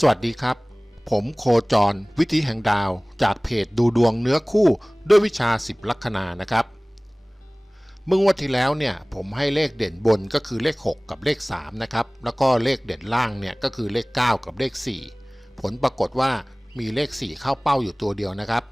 สวัสดีครับ ผมโคจร วิธีแห่งดาวจากเพจดูดวงเนื้อคู่ด้วยวิชา 10 ลัคนานะครับ เมื่องวดที่แล้วเนี่ยผมให้เลขเด่นบนก็คือเลข 6 กับเลข 3 นะครับ แล้วก็เลขเด่นล่างเนี่ยก็คือเลข 9 กับเลข 4 ผลปรากฏว่ามีเลข 4 เข้าเป้าอยู่ตัวเดียวนะครับ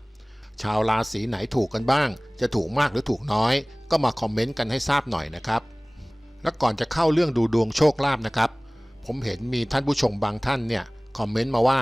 ชาวราศีไหนถูกกันบ้าง จะถูกมากหรือถูกน้อย ก็มาคอมเมนต์กันให้ทราบหน่อยนะครับ แล้วก่อนจะเข้าเรื่องดูดวงโชคลาภนะครับผมเห็นมีท่านผู้ชมบางท่านเนี่ย คอมเมนต์มาว่า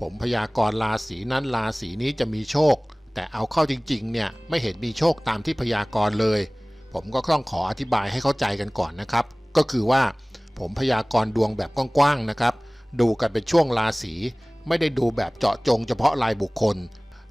ผมพยากรณ์ราศีนั้นราศีนี้จะมีโชค แต่เอาเข้าจริงๆเนี่ยไม่เห็นมีโชคตามที่พยากรณ์เลย ผมก็ต้องขออธิบายให้เข้าใจกันก่อนนะครับ ก็คือว่าผมพยากรณ์ดวงแบบกว้างๆนะครับ ดูกันเป็นช่วงราศีไม่ได้ดูแบบเจาะจงเฉพาะรายบุคคล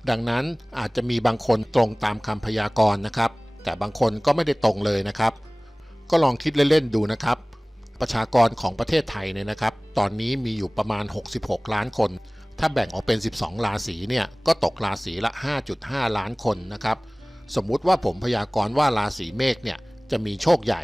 ดังนั้นอาจจะมีบางคนตรงตามคำพยากรณ์นะครับ แต่บางคนก็ไม่ได้ตรงเลยนะครับ ก็ลองคิดเล่นๆดูนะครับ ประชากรของประเทศไทยเนี่ยนะครับ ตอนนี้มีอยู่ประมาณ 66 ล้านคน ถ้าแบ่งออกเป็น 12 ราศีเนี่ย ก็ตกราศีละ 5.5 ล้านคนนะครับ สมมุติว่าผมพยากรณ์ว่าราศีเมษเนี่ยจะมีโชคใหญ่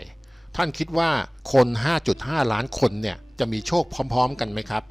ท่านคิดว่าคน 5.5 ล้านคนเนี่ยจะมีโชคพร้อม ๆ กันไหมครับ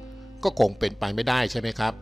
ก็คงเป็นไปไม่ได้ใช่ไหมครับ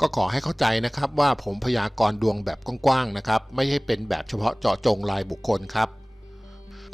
ก็ขอให้เข้าใจนะครับว่าผมพยากรณ์ดวงแบบกว้างๆนะครับ ไม่ใช่เป็นแบบเฉพาะเจาะจงรายบุคคลครับ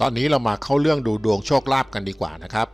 ตอนนี้เรามาเข้าเรื่องดูดวงโชคลาภกันดีกว่านะครับ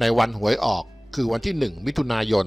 ในวันหวยออกคือวันที่ 1 มิถุนายน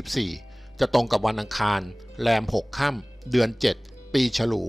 2564 จะตรงกับวันอังคาร แรม 6 ค่ำเดือน 7 ปีฉลู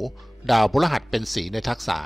ดาวพฤหัสเป็นสีในทักษะ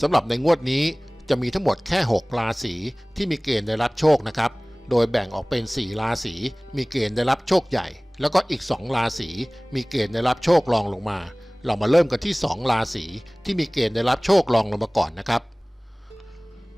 สำหรับในงวดนี้จะมีทั้งหมดแค่ 6 ราศีที่มีเกณฑ์ได้รับโชคนะครับ โดยแบ่งออกเป็น 4 ราศีมีเกณฑ์ได้รับโชคใหญ่ แล้วก็อีก 2 ราศีมีเกณฑ์ได้รับโชครองลงมา เรามาเริ่มกันที่ 2 ราศีที่มีเกณฑ์ได้รับโชครองลงมาก่อนนะครับ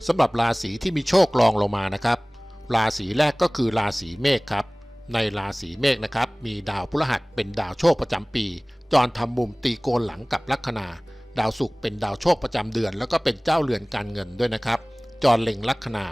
สำหรับราศีที่มีโชครองลงมานะครับ ราศีแรกก็คือราศีเมษครับ ในราศีเมษนะครับ มีดาวพฤหัสเป็นดาวโชคประจำปี จรทำมุมตีโกนหลังกับลัคนา ดาวศุกร์เป็นดาวโชคประจำเดือน แล้วก็เป็นเจ้าเรือนการเงินด้วยนะครับ จรเล็งลัคนา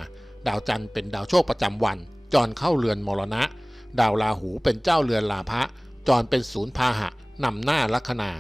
ดาวจันทร์เป็นดาวโชคประจำวัน จรเข้าเรือนมรณะ ดาวราหูเป็นเจ้าเรือนลาภะจรเป็นศูนย์พาหะนำหน้าลัคนา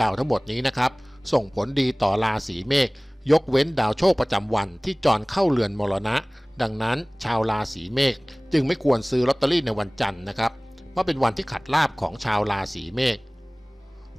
ดาวทั้งหมดนี้นะครับ ส่งผลดีต่อราศีเมษยกเว้นดาวโชคประจำวันที่จรเข้าเรือนมรณะ ดังนั้นชาวราศีเมษจึงไม่ควรซื้อลอตเตอรี่ในวันจันทร์นะครับเพราะเป็นวันที่ขัดลาบของชาวราศีเมษ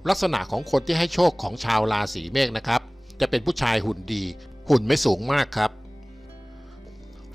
ลักษณะของคนที่ให้โชคของชาวราศีเมษนะครับ จะเป็นผู้ชายหุ่นดี หุ่นไม่สูงมากครับ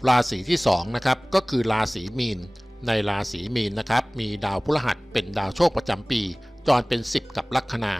ราศีที่2นะครับก็คือราศีมีน ในราศีมีนนะครับมีดาวพฤหัสเป็นดาวโชคประจำปี จรเป็น 10 กับลัคนา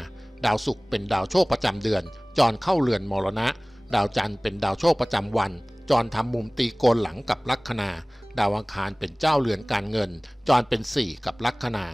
ดาวศุกร์เป็นดาวโชคประจำเดือน จรเข้าเรือนมรณะ ดาวจันทร์เป็นดาวโชคประจำวัน จรทำมุมตีโกนหลังกับลัคนา ดาวอังคารเป็นเจ้าเรือนการเงิน จรเป็น4กับลัคนา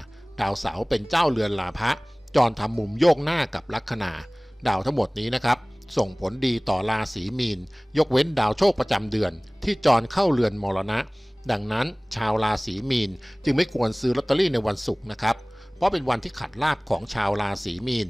ดาวเสาร์เป็นเจ้าเรือนลาภะจรทำมุมโยกหน้ากับลัคนา ดาวทั้งหมดนี้นะครับ ส่งผลดีต่อราศีมีน ยกเว้นดาวโชคประจำเดือน ที่จรเข้าเรือนมรณะ ดังนั้นชาวราศีมีนจึงไม่ควรซื้อลอตเตอรี่ในวันศุกร์นะครับ เพราะเป็นวันที่ขัดลาบของชาวราศีมีน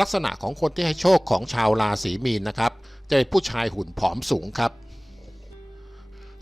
ลักษณะของคนที่ให้โชคของชาวราศีมีนนะครับ จะเป็นผู้ชายหุ่นผอมสูงครับ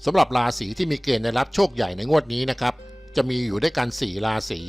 สำหรับราศีที่มีเกณฑ์ได้รับโชคใหญ่ในงวดนี้นะครับ จะมีอยู่ด้วยกัน 4 ราศี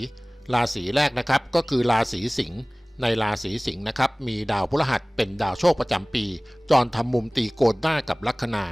ราศีแรกนะครับก็คือราศีสิงห์ในราศีสิงห์นะครับ มีดาวพฤหัสเป็นดาวโชคประจำปี จรทำมุมตีโกนหน้ากับลัคนา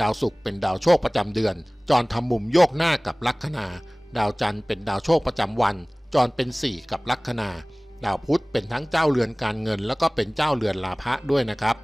ดาวศุกร์เป็นดาวโชคประจำเดือน จรทำมุมโยกหน้ากับลัคนา ดาวจันทร์เป็นดาวโชคประจำวัน จรเป็น 4 กับลัคนา ดาวพุธเป็นทั้งเจ้าเรือนการเงิน แล้วก็เป็นเจ้าเรือนลาภะด้วยนะครับ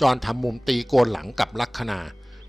จรทำมุมตีโกนหลังกับลัคนา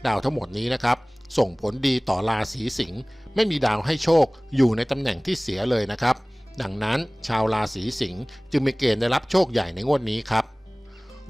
ดาวทั้งหมดนี้นะครับ ส่งผลดีต่อราศีสิงห์ไม่มีดาวให้โชคอยู่ในตำแหน่งที่เสียเลยนะครับ ดังนั้นชาวราศีสิงห์จึงมีเกณฑ์ได้รับโชคใหญ่ในงวดนี้ครับ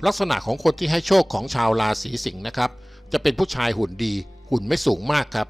ลักษณะของคนที่ให้โชคของชาวราศีสิงห์นะครับ จะเป็นผู้ชายหุ่นดี หุ่นไม่สูงมากครับ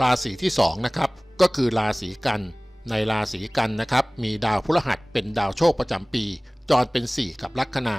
ราศีที่2นะครับก็คือราศีกัน ในราศีกันนะครับ มีดาวพฤหัสเป็นดาวโชคประจำปี จรเป็น 4 กับลัคนา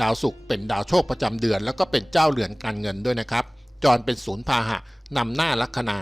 ดาวศุกร์เป็นดาวโชคประจำเดือน แล้วก็เป็นเจ้าเรือนการเงินด้วยนะครับ จรเป็นศูนย์พาหะนำหน้าลัคนา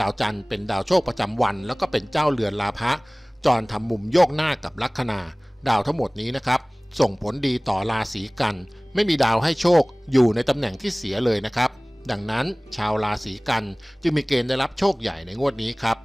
ดาวจันทร์เป็นดาวโชคประจำวัน แล้วก็เป็นเจ้าเรือนลาภะจรทำมุมโยกหน้ากับลัคนา ดาวทั้งหมดนี้นะครับ ส่งผลดีต่อราศีกัน ไม่มีดาวให้โชคอยู่ในตำแหน่งที่เสียเลยนะครับ ดังนั้นชาวราศีกันจึงมีเกณฑ์ได้รับโชคใหญ่ในงวดนี้ครับ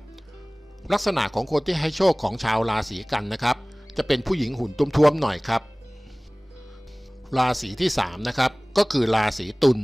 ลักษณะของคนที่ให้โชคของชาวราศีกันนะครับ จะเป็นผู้หญิงหุ่นตุ้มๆหน่อยครับ ราศีที่3นะครับก็คือราศีตุล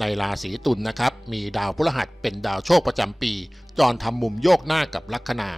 ในราศีตุลนะครับ มีดาวพฤหัสเป็นดาวโชคประจำปี จรทำมุมโยกหน้ากับลัคนา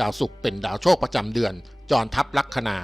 ดาวศุกร์เป็นดาวโชคประจำเดือน จรทับลัคนา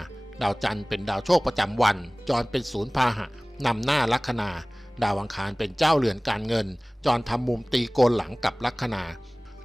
ดาวจันทร์เป็นดาวโชคประจำวัน จรเป็นศูนย์พาหะนำหน้าลัคนา ดาวอังคารเป็นเจ้าเรือนการเงิน จรทำมุมตีโกนหลังกับลัคนา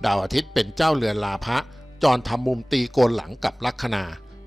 ดาวอาทิตย์เป็นเจ้าเรือนลาภะ จรทำมุมตีโกนหลังกับลัคนา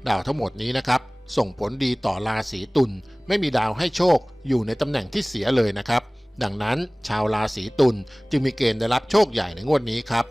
ดาวทั้งหมดนี้นะครับ ส่งผลดีต่อราศีตุลไม่มีดาวให้โชคอยู่ในตำแหน่งที่เสียเลยนะครับ ดังนั้นชาวราศีตุลจึงมีเกณฑ์ได้รับโชคใหญ่ในงวดนี้ครับ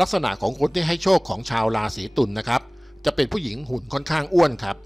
ลักษณะของคนที่ให้โชคของชาวราศีตุลนะครับ จะเป็นผู้หญิงหุ่นค่อนข้างอ้วนครับ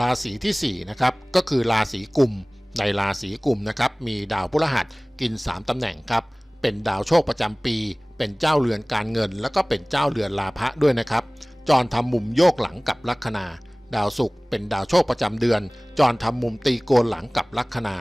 ราศีที่4นะครับก็คือราศีกุมในราศีกุมนะครับมีดาวพฤหัสกิน 3ตำแหน่งครับเป็นดาวโชคประจำปี เป็นเจ้าเรือนการเงิน แล้วก็เป็นเจ้าเรือนลาภะด้วยนะครับ จรทำมุมโยกหลังกับลัคนา ดาวศุกร์เป็นดาวโชคประจำเดือน จรทำมุมตีโกนหลังกับลัคนา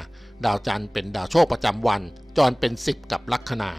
ดาวจันทร์เป็นดาวโชคประจำวัน จรเป็น 10 กับลัคนา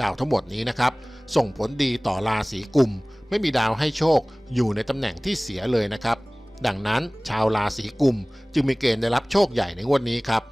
ดาวทั้งหมดนี้นะครับ ส่งผลดีต่อราศีกุม ไม่มีดาวให้โชคอยู่ในตำแหน่งที่เสียเลยนะครับ ดังนั้นชาวราศีกุม จึงมีเกณฑ์ได้รับโชคใหญ่ในงวดนี้ครับ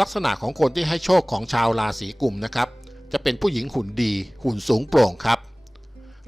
ลักษณะของคนที่ให้โชคของชาวราศีกุมนะครับ จะเป็นผู้หญิงหุ่นดีหุ่นสูงโปร่งครับ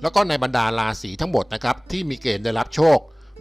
แล้วก็ในบรรดาราศีทั้งหมดนะครับที่มีเกณฑ์ได้รับโชค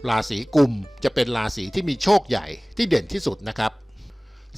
ราศีกุมจะเป็นราศีที่มีโชคใหญ่ที่เด่นที่สุดนะครับ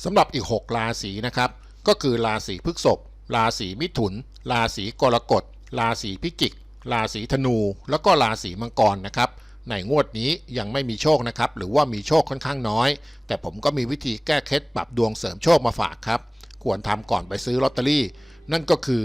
สำหรับอีก 6 ราศีนะครับ ก็คือราศีพฤษภราศีมิถุน ราศีกรกฎ ราศีพิจิก ราศีธนู แล้วก็ราศีมังกรนะครับ ในงวดนี้ยังไม่มีโชคนะครับ หรือว่ามีโชคค่อนข้างน้อย แต่ผมก็มีวิธีแก้เคล็ดปรับดวงเสริมโชคมาฝากครับ ควรทำก่อนไปซื้อลอตเตอรี่ นั่นก็คือ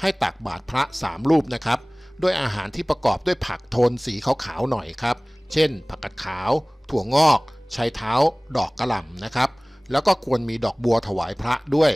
ให้ตักบาตรพระ3รูปนะครับ ด้วยอาหารที่ประกอบด้วยผักโทนสีขาวๆหน่อยครับ เช่น ผักกาดขาว ถั่วงอกชัยเท้า ดอกกระหล่ำนะครับ แล้วก็ควรมีดอกบัวถวายพระด้วย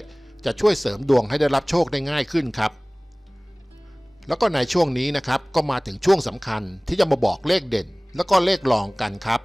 จะช่วยเสริมดวงให้ได้รับโชคได้ง่ายขึ้นครับ แล้วก็ในช่วงนี้นะครับก็มาถึงช่วงสำคัญที่จะมาบอกเลขเด่น แล้วก็เลขรองกันครับ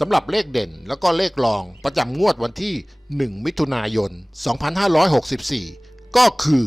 สำหรับเลขเด่นแล้วก็เลขรองประจำงวดวันที่ 1 มิถุนายน 2564 ก็คือ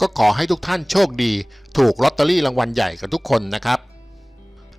ก็ขอให้ทุกท่านโชคดี ถูกลอตเตอรี่รางวัลใหญ่กันทุกคนนะครับ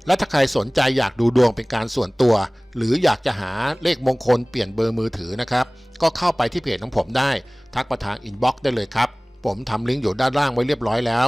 และถ้าใครสนใจอยากดูดวงเป็นการส่วนตัว หรืออยากจะหาเลขมงคลเปลี่ยนเบอร์มือถือนะครับ ก็เข้าไปที่เพจของผมได้ ทักมาทางอินบ็อกซ์ได้เลยครับ ผมทำลิงก์อยู่ด้านล่างไว้เรียบร้อยแล้ว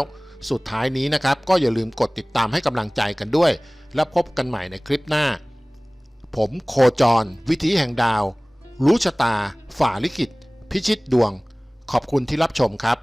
สุดท้ายนี้นะครับ ก็อย่าลืมกดติดตามให้กำลังใจกันด้วย แล้วพบกันใหม่ในคลิปหน้า ผมโคจร วิถีแห่งดาว รู้ชะตา ฝ่าลิขิต พิชิตดวง ขอบคุณที่รับชมครับ